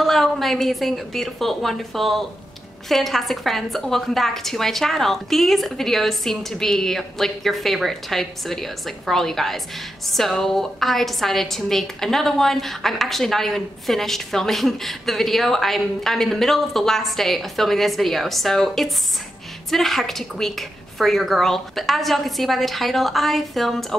Hello, my amazing, beautiful, wonderful, fantastic friends. Welcome back to my channel. These videos seem to be like your favorite types of videos like for all you guys. So i decided to make another one. I'm actually not even finished filming the video. I'm i'm in the middle of the last day of filming this video. So it's it's been a hectic week for your girl. But as y'all can see by the title, I filmed a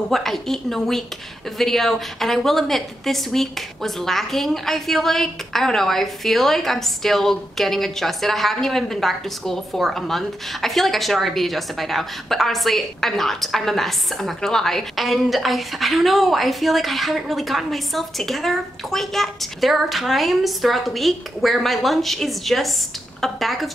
what I eat in a week video and I will admit that this week was lacking, I feel like. I don't know, I feel like I'm still getting adjusted. I haven't even been back to school for a month. I feel like I should already be adjusted by now, but honestly, I'm not. I'm a mess, I'm not gonna lie. And I, I don't know, I feel like I haven't really gotten myself together quite yet. There are times throughout the week where my lunch is just a bag of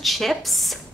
chips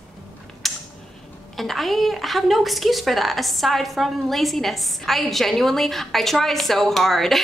and I have no excuse for that aside from laziness. I genuinely, I try so hard.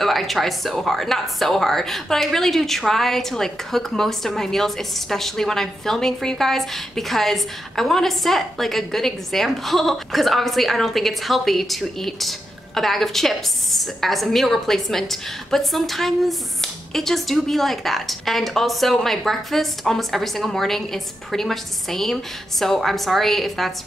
Oh, I try so hard, not so hard, but I really do try to like cook most of my meals, especially when I'm filming for you guys because I want to set like a good example because obviously I don't think it's healthy to eat a bag of chips as a meal replacement, but sometimes it just do be like that. And also my breakfast almost every single morning is pretty much the same. So I'm sorry if that's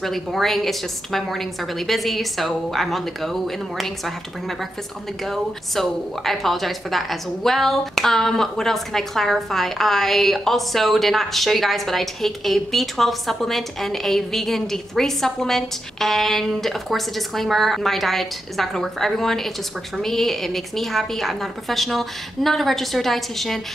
really boring. It's just my mornings are really busy. So I'm on the go in the morning. So I have to bring my breakfast on the go. So I apologize for that as well. Um, what else can I clarify? I also did not show you guys, but I take a B12 supplement and a vegan D3 supplement. And of course a disclaimer, my diet is not gonna work for everyone. It just works for me. It makes me happy. I'm not a professional, not a registered dietitian.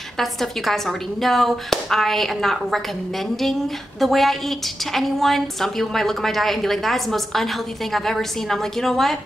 That's stuff you guys already know. I am not recommending the way I eat to anyone. Some people might look at my diet and be like, that is the most unhealthy thing I've ever seen. I'm like, you know what?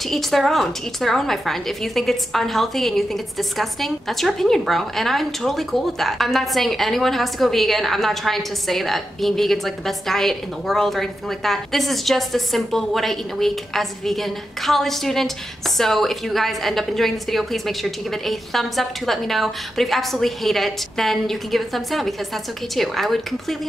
To each their own, to each their own, my friend. If you think it's unhealthy and you think it's disgusting, that's your opinion, bro. And I'm totally cool with that. I'm not saying anyone has to go vegan. I'm not trying to say that being vegan is like the best diet in the world or anything like that. This is just a simple what I eat in a week as a vegan college student. So if you guys end up enjoying this video, please make sure to give it a thumbs up to let me know. But if you absolutely hate it, then you can give it a thumbs down because that's okay too. I would completely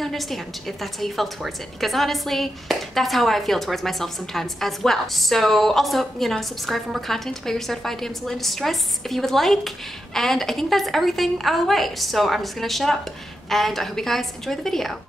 understand if that's how you felt towards it because honestly, that's how I feel towards myself sometimes as well. So also, you know, subscribe for more content by your certified damsel in distress if you would like. And I think that's everything out of the way. So I'm just gonna shut up and I hope you guys enjoy the video.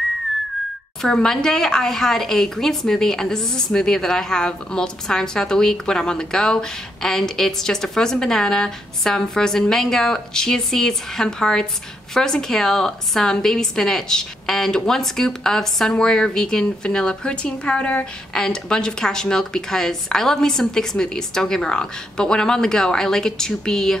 For Monday, I had a green smoothie, and this is a smoothie that I have multiple times throughout the week when I'm on the go, and it's just a frozen banana, some frozen mango, chia seeds, hemp hearts, frozen kale, some baby spinach, and one scoop of Sun Warrior vegan vanilla protein powder, and a bunch of cashew milk because I love me some thick smoothies, don't get me wrong, but when I'm on the go, I like it to be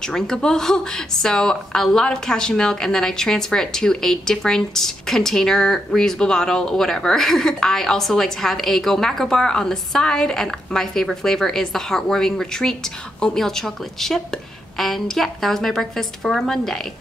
drinkable. So a lot of cashew milk and then I transfer it to a different container, reusable bottle, whatever. I also like to have a Go Macro bar on the side and my favorite flavor is the Heartwarming Retreat Oatmeal Chocolate Chip. And yeah, that was my breakfast for Monday.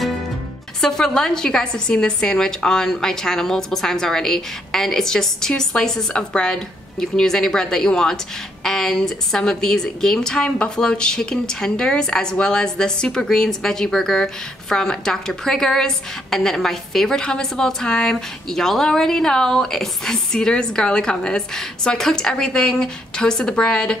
So for lunch, you guys have seen this sandwich on my channel multiple times already, and it's just two slices of bread, you can use any bread that you want. And some of these Game Time Buffalo Chicken Tenders, as well as the Super Greens Veggie Burger from Dr. Praeger's. And then my favorite hummus of all time, y'all already know, it's the Cedars Garlic Hummus. So I cooked everything, toasted the bread,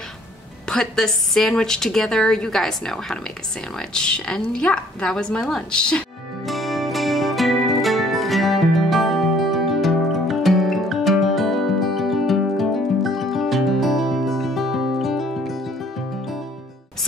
put the sandwich together. You guys know how to make a sandwich. And yeah, that was my lunch.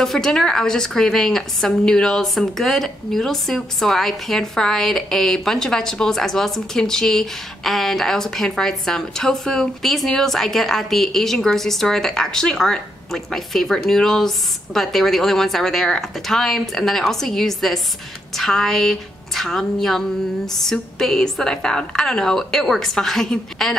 So for dinner, I was just craving some noodles, some good noodle soup. So I pan fried a bunch of vegetables as well as some kimchi. And I also pan fried some tofu. These noodles I get at the Asian grocery store that actually aren't like my favorite noodles, but they were the only ones that were there at the time. And then I also used this Thai tom yum soup base that I found. I don't know, it works fine. And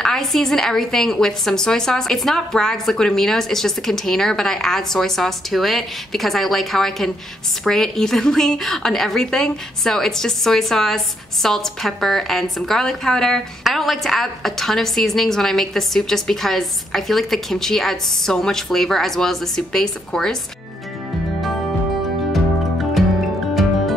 I season everything with some soy sauce. It's not Bragg's liquid aminos, it's just a container, but I add soy sauce to it because I like how I can spray it evenly on everything. So it's just soy sauce, salt, pepper, and some garlic powder. I don't like to add a ton of seasonings when I make the soup just because I feel like the kimchi adds so much flavor as well as the soup base, of course.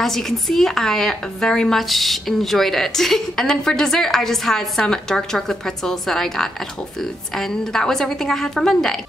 As you can see, I very much enjoyed it. and then for dessert, I just had some dark chocolate pretzels that I got at Whole Foods. And that was everything I had for Monday.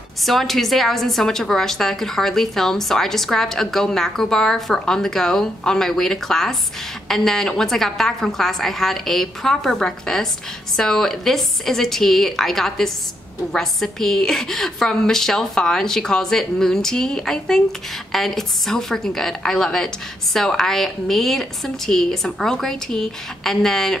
So on Tuesday, I was in so much of a rush that I could hardly film, so I just grabbed a Go macro bar for on the go on my way to class. And then once I got back from class, I had a proper breakfast. So this is a tea. I got this recipe from Michelle Phan. She calls it moon tea, I think, and it's so freaking good. I love it. So I made some tea, some Earl Grey tea, and then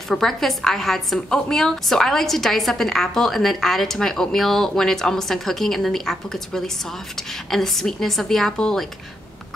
for breakfast I had some oatmeal. So I like to dice up an apple and then add it to my oatmeal when it's almost done cooking and then the apple gets really soft and the sweetness of the apple like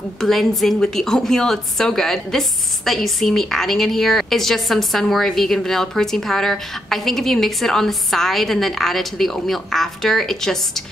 blends in with the oatmeal. It's so good. This that you see me adding in here is just some Sun Warrior vegan vanilla protein powder. I think if you mix it on the side and then add it to the oatmeal after, it just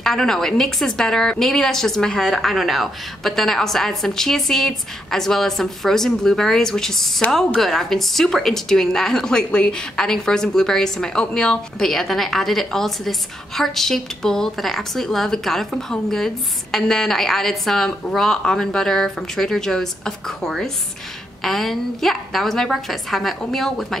I don't know, it mixes better. Maybe that's just my head, I don't know. But then I also add some chia seeds as well as some frozen blueberries, which is so good. I've been super into doing that lately, adding frozen blueberries to my oatmeal. But yeah, then I added it all to this heart-shaped bowl that I absolutely love. Got it from Home Goods. And then I added some raw almond butter from Trader Joe's, of course. And yeah, that was my breakfast. Had my oatmeal with my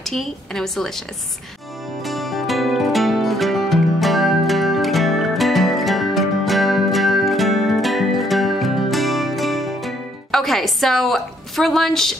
tea and it was delicious. Okay, so for lunch,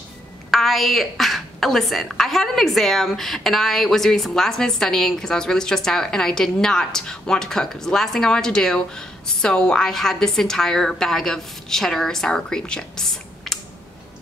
I, listen, I had an exam and I was doing some last minute studying because I was really stressed out and I did not want to cook. It was the last thing I wanted to do. So I had this entire bag of cheddar sour cream chips.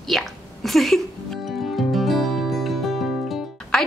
Yeah.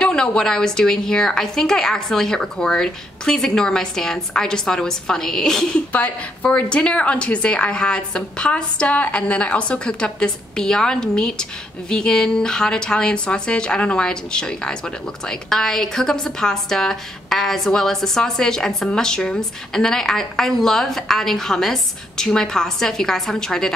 Don't know what I was doing here. I think I accidentally hit record. Please ignore my stance. I just thought it was funny. but for dinner on Tuesday, I had some pasta and then I also cooked up this Beyond Meat vegan hot Italian sausage. I don't know why I didn't show you guys what it looked like. I cook up some pasta as well as the sausage and some mushrooms. And then I, I, I love adding hummus to my pasta. If you guys haven't tried it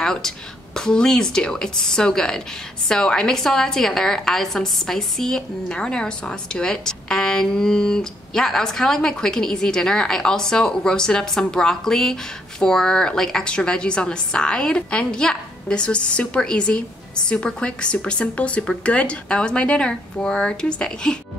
out, please do. It's so good. So I mixed all that together, added some spicy marinara sauce to it, and yeah, that was kind of like my quick and easy dinner. I also roasted up some broccoli for like extra veggies on the side. And yeah, this was super easy, super quick, super simple, super good. That was my dinner for Tuesday.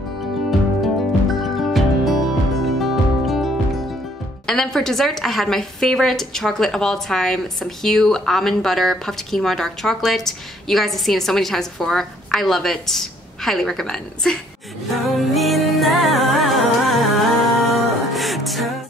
And then for dessert, I had my favorite chocolate of all time, some Hu almond butter puffed quinoa dark chocolate. You guys have seen it so many times before. I love it. Highly recommend.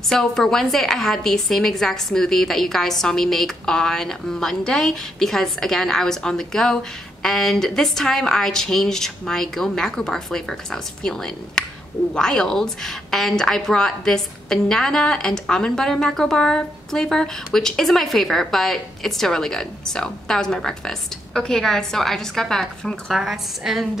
So for Wednesday, I had the same exact smoothie that you guys saw me make on Monday because again, I was on the go. And this time I changed my Go Macro Bar flavor because I was feeling wild and I brought this banana and almond butter macro bar flavor which isn't my favorite but it's still really good so that was my breakfast okay guys so I just got back from class and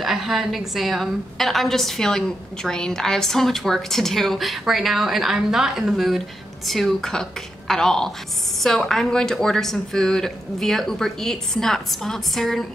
I had an exam and I'm just feeling drained I have so much work to do right now and I'm not in the mood to cook at all. So I'm going to order some food via Uber Eats, not sponsored.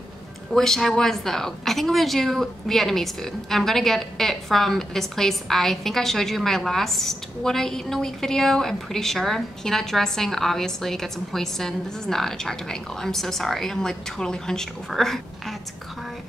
Wish I was though. I think I'm gonna do Vietnamese food. I'm gonna get it from this place I think I showed you my last what I eat in a week video, I'm pretty sure. Peanut dressing, obviously, get some hoisin. This is not an attractive angle, I'm so sorry. I'm like totally hunched over. Add to cart,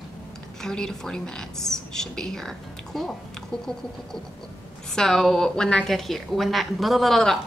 30 to 40 minutes should be here. Cool, cool, cool, cool, cool, cool, cool. So when that get here, when that, blah, blah, blah, blah,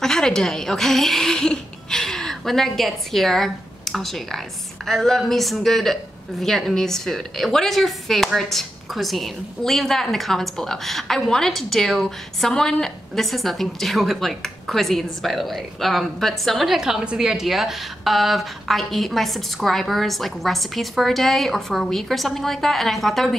I've had a day, okay? when that gets here, I'll show you guys. I love me some good Vietnamese food. What is your favorite cuisine? Leave that in the comments below. I wanted to do, someone, this has nothing to do with like cuisines by the way, um, but someone had commented the idea of I eat my subscribers like recipes for a day or for a week or something like that and I thought that would be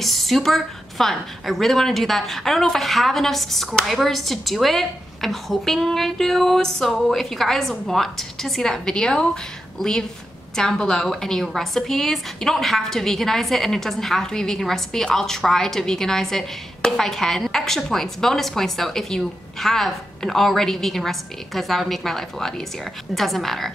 super fun. I really want to do that. I don't know if I have enough subscribers to do it. I'm hoping I do, so if you guys want to see that video, leave down below any recipes. You don't have to veganize it and it doesn't have to be a vegan recipe. I'll try to veganize it if I can. Extra points, bonus points though, if you have an already vegan recipe because that would make my life a lot easier. Doesn't matter.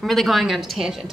I'm really going on a tangent.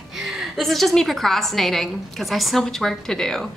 this is just me procrastinating because I have so much work to do.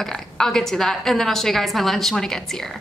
Okay, I'll get to that and then I'll show you guys my lunch when it gets here.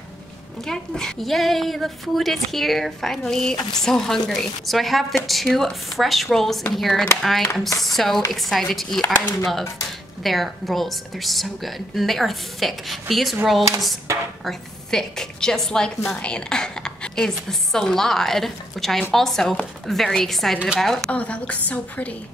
Yay, the food is here, finally. I'm so hungry. So I have the two fresh rolls in here that I am so excited to eat. I love their rolls. They're so good. And they are thick. These rolls are thick, just like mine. is the salad, which I am also very excited about. Oh, that looks so pretty.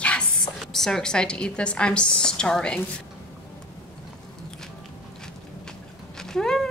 Yes, I'm so excited to eat this. I'm starving. Mm,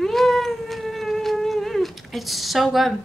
mm, it's so good.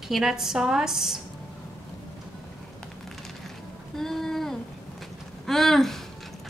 Peanut sauce. Mmm. Mmm.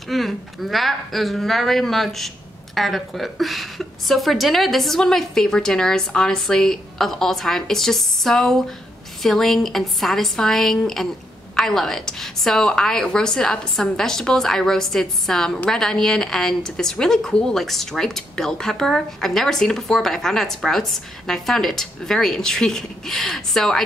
Mmm. That is very much adequate. so for dinner, this is one of my favorite dinners, honestly, of all time. It's just so filling and satisfying and I love it. So I roasted up some vegetables. I roasted some red onion and this really cool like striped bell pepper. I've never seen it before, but I found it at Sprouts and I found it very intriguing. So I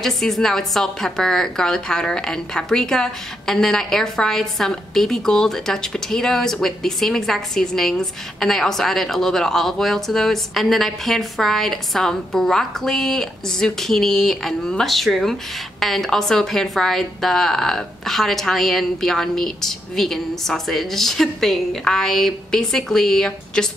just seasoned that with salt, pepper, garlic powder, and paprika. And then I air fried some baby gold Dutch potatoes with the same exact seasonings. And I also added a little bit of olive oil to those. And then I pan fried some broccoli, zucchini, and mushroom. And also pan fried the uh, hot Italian Beyond Meat vegan sausage thing. I basically just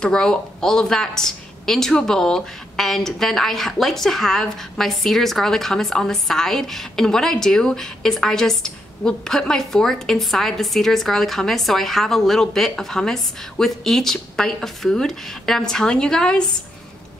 throw all of that into a bowl and then I like to have my Cedars garlic hummus on the side and what I do is I just will put my fork inside the Cedars garlic hummus so I have a little bit of hummus with each bite of food and I'm telling you guys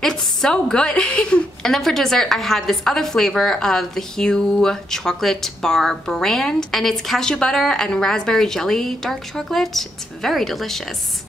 it's so good. and then for dessert, I had this other flavor of the Hu chocolate bar brand. And it's cashew butter and raspberry jelly dark chocolate. It's very delicious.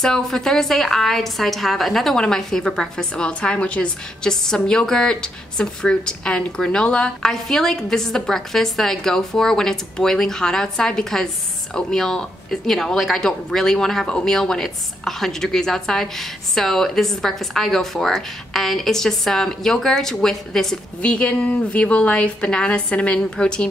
So for Thursday, I decided to have another one of my favorite breakfasts of all time, which is just some yogurt, some fruit, and granola. I feel like this is the breakfast that I go for when it's boiling hot outside because oatmeal you know, like I don't really want to have oatmeal when it's 100 degrees outside. So this is the breakfast I go for. And it's just some yogurt with this vegan Vivo Life banana cinnamon protein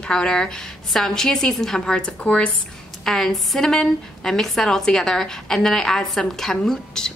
powder, some chia seeds and hemp hearts, of course, and cinnamon. I mix that all together and then I add some Kamut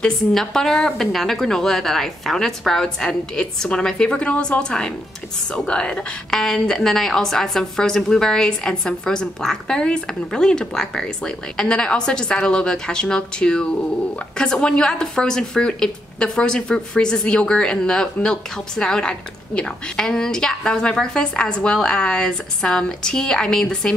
this nut butter banana granola that I found at Sprouts and it's one of my favorite granolas of all time. It's so good. And then I also add some frozen blueberries and some frozen blackberries. I've been really into blackberries lately. And then I also just add a little bit of cashew milk to, cause when you add the frozen fruit, it the frozen fruit freezes the yogurt and the milk helps it out. I, you know. And yeah, that was my breakfast as well as some tea. I made the same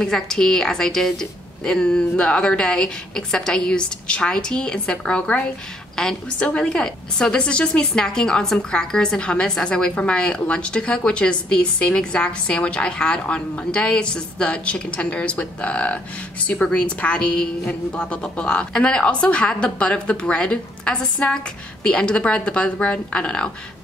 exact tea as I did in the other day, except I used chai tea instead of Earl Grey and it was still really good. So this is just me snacking on some crackers and hummus as I wait for my lunch to cook, which is the same exact sandwich I had on Monday. It's just the chicken tenders with the super greens patty and blah, blah, blah, blah. And then I also had the butt of the bread as a snack. The end of the bread, the butt of the bread, I don't know.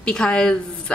Because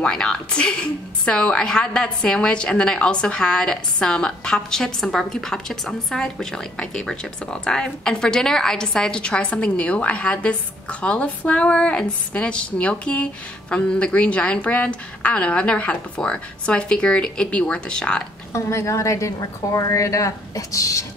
why not? so I had that sandwich and then I also had some pop chips, some barbecue pop chips on the side, which are like my favorite chips of all time. And for dinner, I decided to try something new. I had this cauliflower and spinach gnocchi from the Green Giant brand. I don't know, I've never had it before. So I figured it'd be worth a shot. Oh my God, I didn't record. Uh, it's shit.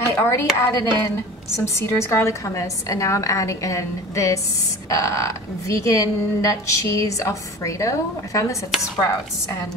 I already added in some Cedars garlic hummus and now I'm adding in this uh, vegan nut cheese Alfredo. I found this at Sprouts and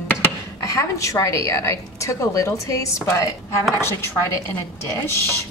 I haven't tried it yet. I took a little taste but I haven't actually tried it in a dish.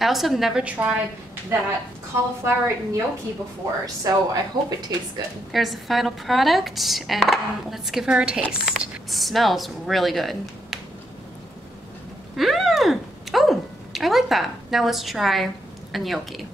I also have never tried that cauliflower gnocchi before, so I hope it tastes good. There's the final product, and let's give her a taste. It smells really good. Mmm! Oh, I like that. Now let's try a gnocchi.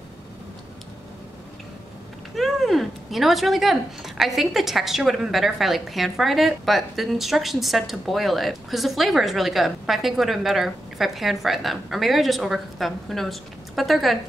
Mmm, you know what's really good? I think the texture would have been better if I like pan fried it, but the instructions said to boil it because the flavor is really good. But I think it would have been better if I pan fried them. Or maybe I just overcooked them, who knows? But they're good.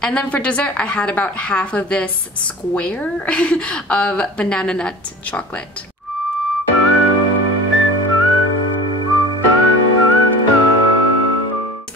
And then for dessert, I had about half of this square of banana nut chocolate.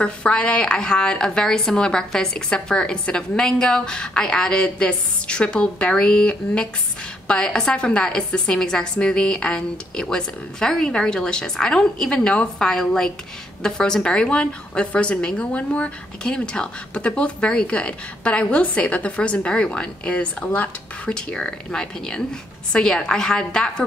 For Friday, I had a very similar breakfast except for instead of mango, I added this triple berry mix But aside from that, it's the same exact smoothie and it was very, very delicious. I don't even know if I like the frozen berry one or the frozen mango one more. I can't even tell, but they're both very good. But I will say that the frozen berry one is a lot prettier in my opinion. So yeah, I had that for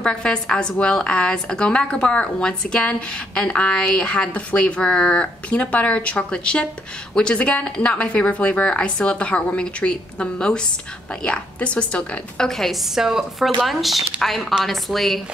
breakfast as well as a Go Macro bar once again. And I had the flavor peanut butter chocolate chip, which is again, not my favorite flavor. I still love the heartwarming treat the most, but yeah, this was still good. Okay, so for lunch, I'm honestly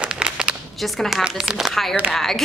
just gonna have this entire bag.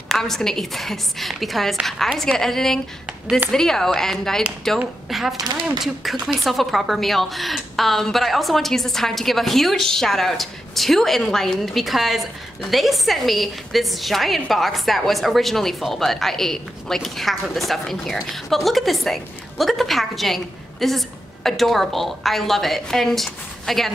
I'm just gonna eat this because I to get editing this video and I don't have time to cook myself a proper meal. Um, but I also want to use this time to give a huge shout out to Enlightened because they sent me this giant box that was originally full, but I ate like half of the stuff in here. But look at this thing. Look at the packaging. This is adorable. I love it. And again,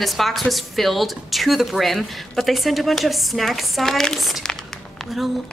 this box was filled to the brim, but they sent a bunch of snack-sized little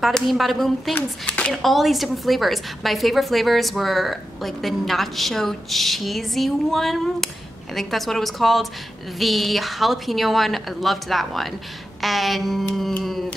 bada bean bada boom things in all these different flavors. My favorite flavors were like the nacho cheesy one. I think that's what it was called. The jalapeno one, I loved that one. And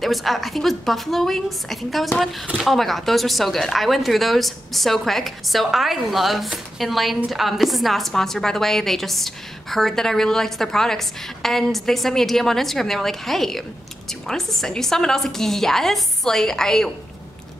there was, uh, I think it was buffalo wings. I think that was one. Oh my God, those were so good. I went through those so quick. So I love Enlightened. Um, this is not sponsored, by the way. They just heard that I really liked their products and they sent me a DM on Instagram. They were like, hey, do you want us to send you some? And I was like, yes. Like I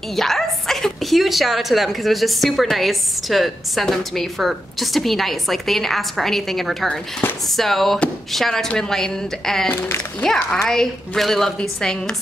yes? Huge shout out to them because it was just super nice to send them to me for just to be nice like they didn't ask for anything in return. So shout out to enlightened and yeah i really love these things.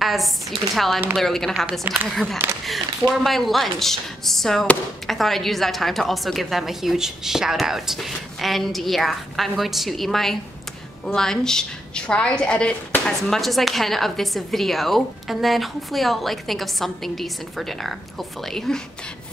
As you can tell i'm literally gonna have this entire bag for my lunch. So i thought i'd use that time to also give them a huge shout out and yeah i'm going to eat my lunch, try to edit as much as I can of this video, and then hopefully I'll like think of something decent for dinner, hopefully.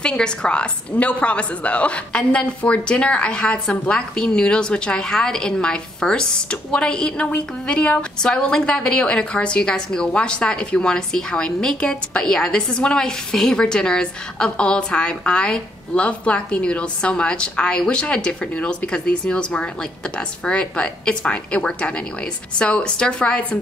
Fingers crossed, no promises though. And then for dinner, I had some black bean noodles, which I had in my first what I eat in a week video. So I will link that video in a card so you guys can go watch that if you wanna see how I make it. But yeah, this is one of my favorite dinners of all time. I love black bean noodles so much. I wish I had different noodles because these noodles weren't like the best for it, but it's fine. It worked out anyways. So stir fried some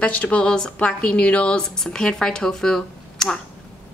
vegetables, black bean noodles, some pan fried tofu. Mwah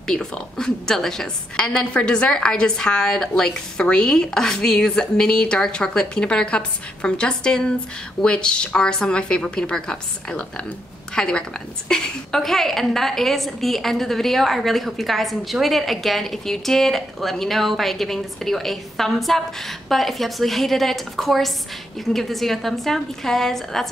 beautiful, delicious. And then for dessert, I just had like three of these mini dark chocolate peanut butter cups from Justin's, which are some of my favorite peanut butter cups. I love them highly recommend. okay, and that is the end of the video. I really hope you guys enjoyed it. Again, if you did, let me know by giving this video a thumbs up. But if you absolutely hated it, of course, you can give this video a thumbs down because that's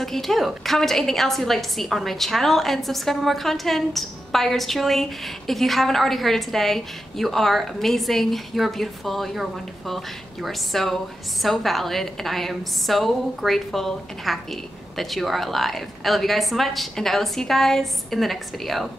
okay too. Comment anything else you'd like to see on my channel and subscribe for more content yours truly. If you haven't already heard it today, you are amazing, you're beautiful, you're wonderful, you are so, so valid, and I am so grateful and happy that you are alive. I love you guys so much and I will see you guys in the next video.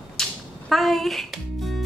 Bye!